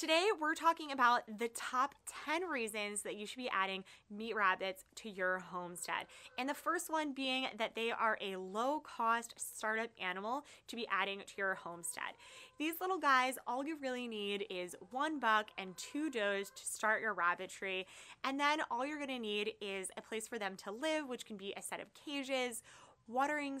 Today, we're talking about the top 10 reasons that you should be adding meat rabbits to your homestead. And the first one being that they are a low cost startup animal to be adding to your homestead. These little guys, all you really need is one buck and two does to start your rabbitry. And then all you're gonna need is a place for them to live, which can be a set of cages, watering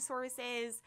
sources,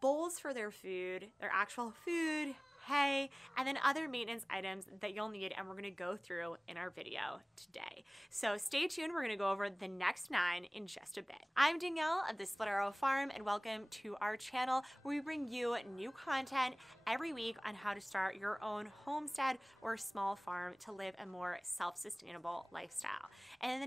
bowls for their food, their actual food, hay, and then other maintenance items that you'll need and we're gonna go through in our video today. So stay tuned, we're gonna go over the next nine in just a bit. I'm Danielle of the Split Arrow Farm and welcome to our channel where we bring you new content every week on how to start your own homestead or small farm to live a more self-sustainable lifestyle. And in the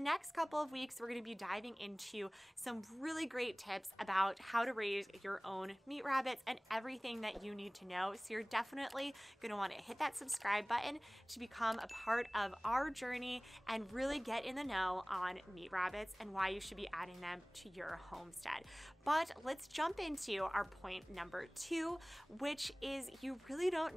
next couple of weeks, we're gonna be diving into some really great tips about how to raise your own meat rabbits and everything that you need to know. So you're definitely definitely going to want to hit that subscribe button to become a part of our journey and really get in the know on meat rabbits and why you should be adding them to your homestead. But let's jump into our point number two, which is you really don't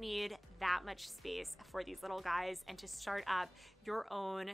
need that much space for these little guys and to start up your own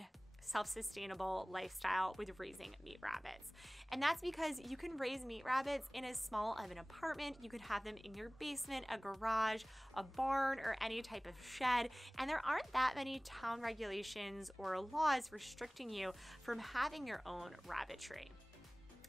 self-sustainable lifestyle with raising meat rabbits. And that's because you can raise meat rabbits in as small of an apartment. You could have them in your basement, a garage, a barn, or any type of shed. And there aren't that many town regulations or laws restricting you from having your own rabbitry.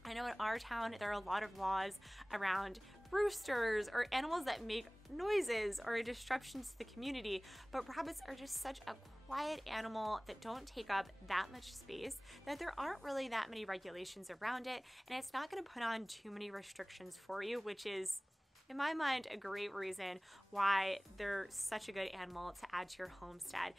I know in our town there are a lot of laws around roosters or animals that make noises or disruptions to the community, but rabbits are just such a quiet animal that don't take up that much space that there aren't really that many regulations around it and it's not going to put on too many restrictions for you, which is in my mind, a great reason why they're such a good animal to add to your homestead.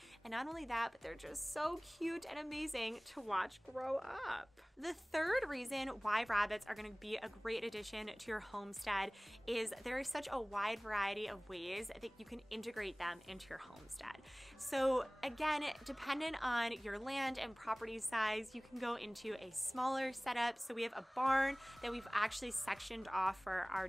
And not only that, but they're just so cute and amazing to watch grow up. The third reason why rabbits are gonna be a great addition to your homestead is there is such a wide variety of ways that you can integrate them into your homestead. So again, dependent on your land and property size, you can go into a smaller setup. So we have a barn that we've actually sectioned off for our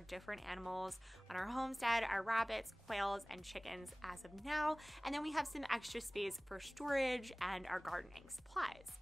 different animals on our homestead, our rabbits, quails, and chickens as of now. And then we have some extra space for storage and our gardening supplies.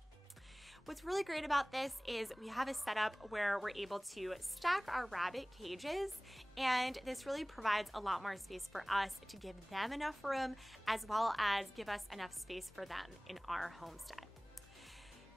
What's really great about this is we have a setup where we're able to stack our rabbit cages and this really provides a lot more space for us to give them enough room as well as give us enough space for them in our homestead.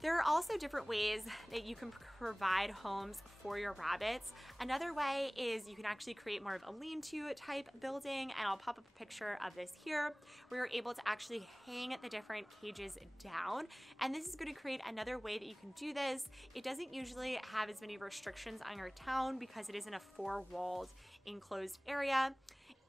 There are also different ways that you can provide homes for your rabbits. Another way is you can actually create more of a lean-to type building, and I'll pop up a picture of this here, where you're able to actually hang the different cages down. And this is gonna create another way that you can do this. It doesn't usually have as many restrictions on your town because it isn't a four-walled enclosed area.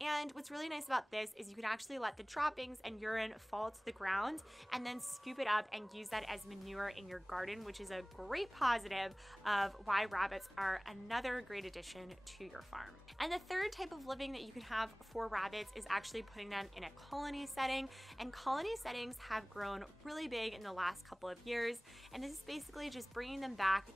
And what's really nice about this is you can actually let the droppings and urine fall to the ground and then scoop it up and use that as manure in your garden, which is a great positive of why rabbits are another great addition to your farm. And the third type of living that you can have for rabbits is actually putting them in a colony setting. And colony settings have grown really big in the last couple of years. And this is basically just bringing them back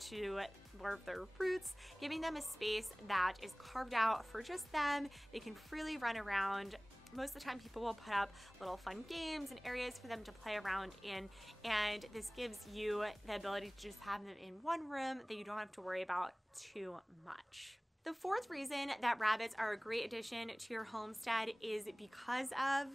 to of their roots, giving them a space that is carved out for just them. They can freely run around most of the time people will put up little fun games and areas for them to play around in and this gives you the ability to just have them in one room that you don't have to worry about too much. The fourth reason that rabbits are a great addition to your homestead is because of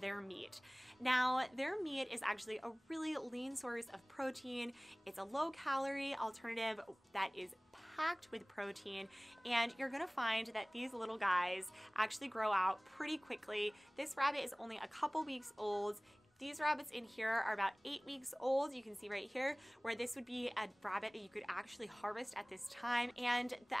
their meat. Now, their meat is actually a really lean source of protein. It's a low calorie alternative that is packed with protein and you're gonna find that these little guys actually grow out pretty quickly. This rabbit is only a couple weeks old. These rabbits in here are about eight weeks old. You can see right here where this would be a rabbit that you could actually harvest at this time. And the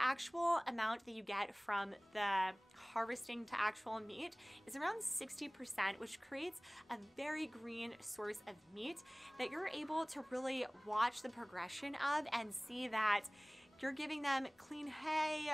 actual amount that you get from the harvesting to actual meat is around 60%, which creates a very green source of meat that you're able to really watch the progression of and see that you're giving them clean hay,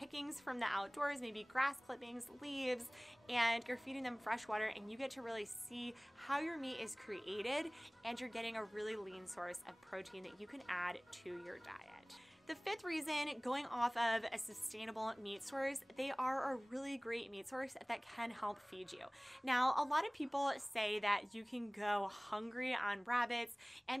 pickings from the outdoors, maybe grass clippings, leaves, and you're feeding them fresh water and you get to really see how your meat is created and you're getting a really lean source of protein that you can add to your diet. The fifth reason, going off of a sustainable meat source, they are a really great meat source that can help feed you. Now, a lot of people say that you can go hungry on rabbits, and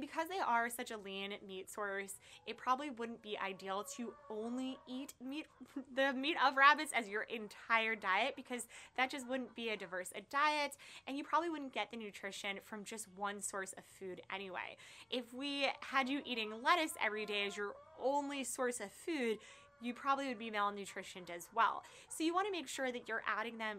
because they are such a lean meat source, it probably wouldn't be ideal to only eat meat, the meat of rabbits as your entire diet because that just wouldn't be a diverse diet, and you probably wouldn't get the nutrition from just one source of food anyway. If we had you eating lettuce every day as your only source of food, you probably would be malnutritioned as well. So you want to make sure that you're adding them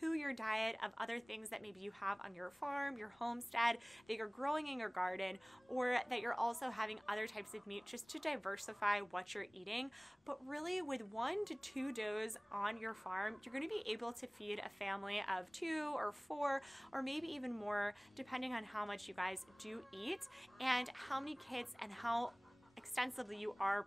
to your diet of other things that maybe you have on your farm, your homestead, that you're growing in your garden, or that you're also having other types of meat just to diversify what you're eating. But really, with one to two does on your farm, you're going to be able to feed a family of two or four, or maybe even more, depending on how much you guys do eat and how many kids and how extensively you are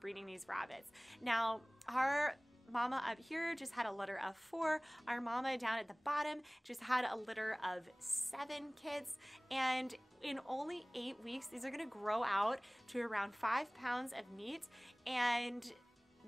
breeding these rabbits. Now, our mama up here just had a litter of four. Our mama down at the bottom just had a litter of seven kids. And in only eight weeks, these are gonna grow out to around five pounds of meat. And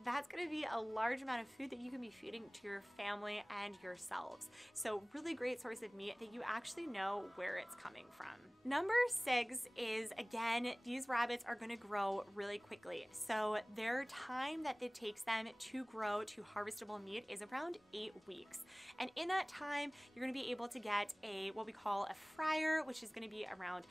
that's going to be a large amount of food that you can be feeding to your family and yourselves. So really great source of meat that you actually know where it's coming from. Number six is again, these rabbits are going to grow really quickly. So their time that it takes them to grow to harvestable meat is around eight weeks. And in that time, you're going to be able to get a what we call a fryer, which is going to be around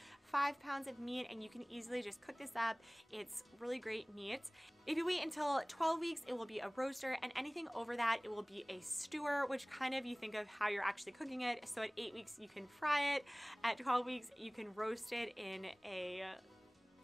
five pounds of meat and you can easily just cook this up. It's really great meat. If you wait until 12 weeks, it will be a roaster and anything over that, it will be a stewer, which kind of you think of how you're actually cooking it. So at eight weeks, you can fry it. At 12 weeks, you can roast it in a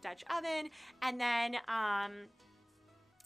Dutch oven. And then, um,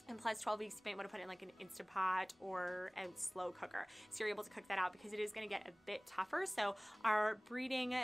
and plus 12 weeks, you might want to put it in like an Instapot or a slow cooker. So you're able to cook that out because it is going to get a bit tougher. So our breeding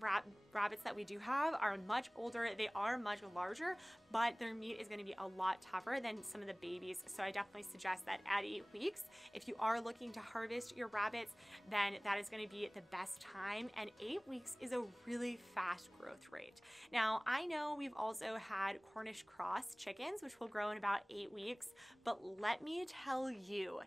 rab rabbits that we do have are much older. They are much larger, but their meat is going to be a lot tougher than some of the babies. So I definitely suggest that at eight weeks, if you are looking to harvest your rabbits, then that is going to be the best time. And eight weeks is a really fast growth rate. Now, I know we've also had Cornish cross chickens, which will grow in about eight weeks, but let me tell you,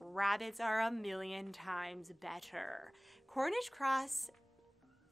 rabbits are a million times better. Cornish cross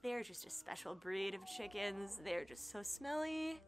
they're just a special breed of chickens. They're just so smelly,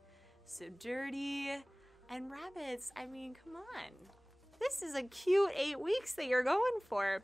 so dirty. And rabbits, I mean, come on. This is a cute eight weeks that you're going for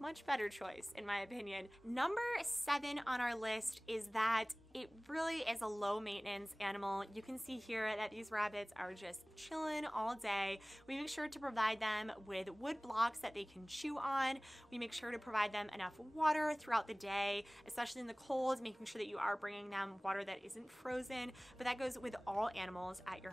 much better choice in my opinion. Number seven on our list is that it really is a low maintenance animal. You can see here that these rabbits are just chilling all day. We make sure to provide them with wood blocks that they can chew on. We make sure to provide them enough water throughout the day, especially in the cold, making sure that you are bringing them water that isn't frozen. But that goes with all animals at your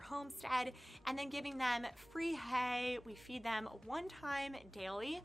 homestead. And then giving them free hay. We feed them one time daily.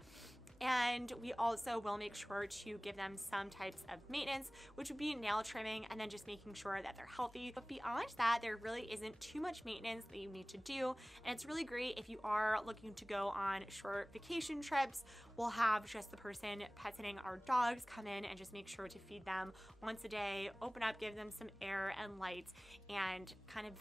And we also will make sure to give them some types of maintenance, which would be nail trimming and then just making sure that they're healthy. But beyond that, there really isn't too much maintenance that you need to do. And it's really great if you are looking to go on short vacation trips. We'll have just the person pet sitting our dogs come in and just make sure to feed them once a day, open up, give them some air and light, and kind of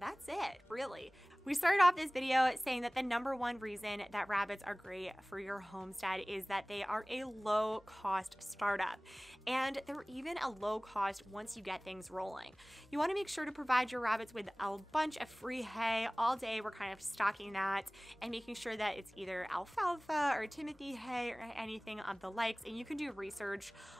that's it, really. We started off this video saying that the number one reason that rabbits are great for your homestead is that they are a low cost startup. And they're even a low cost once you get things rolling. You want to make sure to provide your rabbits with a bunch of free hay all day. We're kind of stocking that and making sure that it's either alfalfa or Timothy hay or anything of the likes. And you can do research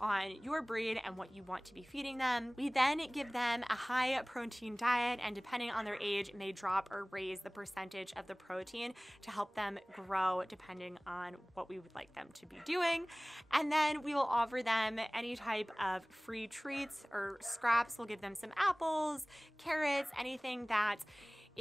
on your breed and what you want to be feeding them. We then give them a high protein diet and depending on their age may drop or raise the percentage of the protein to help them grow depending on what we would like them to be doing. And then we will offer them any type of free treats or scraps. We'll give them some apples, carrots, anything that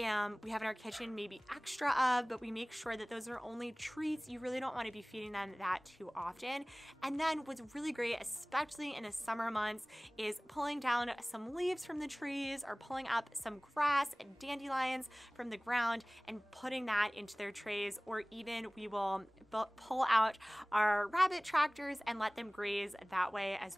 um, we have in our kitchen maybe extra of, but we make sure that those are only treats. You really don't want to be feeding them that too often. And then what's really great, especially in the summer months, is pulling down some leaves from the trees or pulling up some grass and dandelions from the ground and putting that into their trays, or even we will pull out our rabbit tractors and let them graze that way as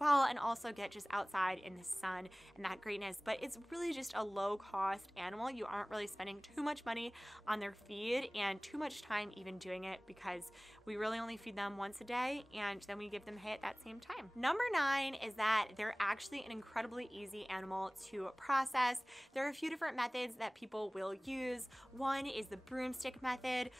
well and also get just outside in the sun and that greatness. But it's really just a low cost animal. You aren't really spending too much money on their feed and too much time even doing it because we really only feed them once a day and then we give them hay at that same time. Number nine is that they're actually an incredibly easy animal to process. There are a few different methods that people will use. One is the broomstick method,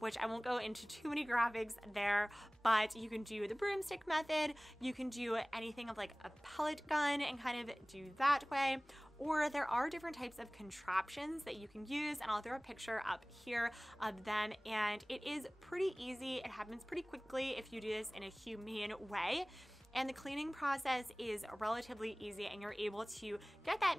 which I won't go into too many graphics there, but you can do the broomstick method. You can do anything of like a pellet gun and kind of do that way or there are different types of contraptions that you can use and I'll throw a picture up here of them and it is pretty easy. It happens pretty quickly if you do this in a humane way and the cleaning process is relatively easy and you're able to get that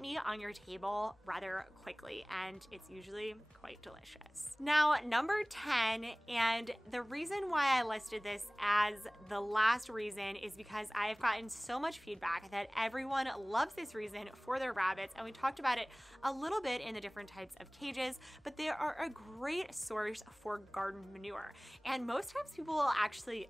meat on your table rather quickly and it's usually quite delicious. Now number 10 and the reason why I listed this as the last reason is because I have gotten so much feedback that everyone loves this reason for their rabbits and we talked about it a little bit in the different types of cages but they are a great source for garden manure and most times people will actually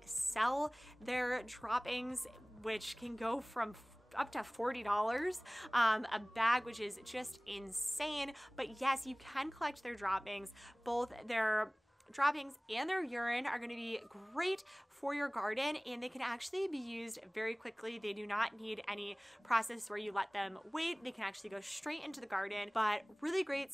sell their droppings which can go from up to $40 um, a bag, which is just insane. But yes, you can collect their droppings, both their droppings and their urine are going to be great for your garden and they can actually be used very quickly. They do not need any process where you let them wait. They can actually go straight into the garden, but really great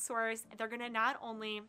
source. They're going to not only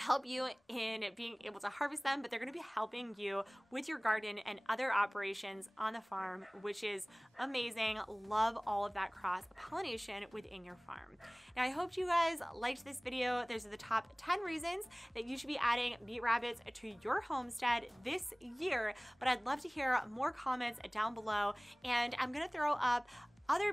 help you in being able to harvest them, but they're going to be helping you with your garden and other operations on the farm, which is amazing. Love all of that cross pollination within your farm. Now, I hope you guys liked this video. Those are the top 10 reasons that you should be adding meat rabbits to your homestead this year, but I'd love to hear more comments down below. And I'm going to throw up other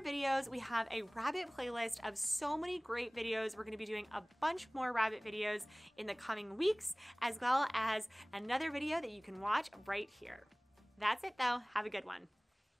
videos. We have a rabbit playlist of so many great videos. We're going to be doing a bunch more rabbit videos in the coming weeks, as well as another video that you can watch right here. That's it though. Have a good one.